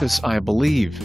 This I believe.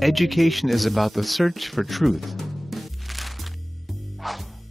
Education is about the search for truth.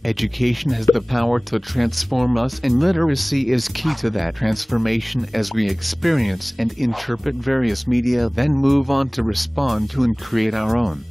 Education has the power to transform us and literacy is key to that transformation as we experience and interpret various media then move on to respond to and create our own.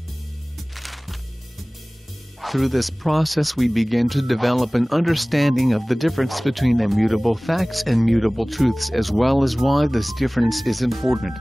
Through this process we begin to develop an understanding of the difference between immutable facts and mutable truths as well as why this difference is important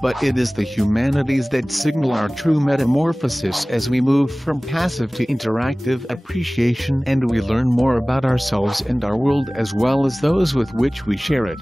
but it is the humanities that signal our true metamorphosis as we move from passive to interactive appreciation and we learn more about ourselves and our world as well as those with which we share it.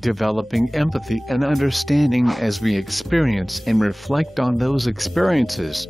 Developing empathy and understanding as we experience and reflect on those experiences.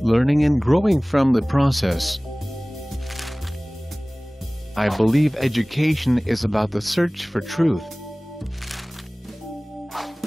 Learning and growing from the process. I believe education is about the search for truth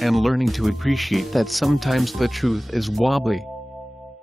and learning to appreciate that sometimes the truth is wobbly.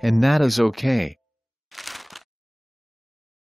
And that is okay.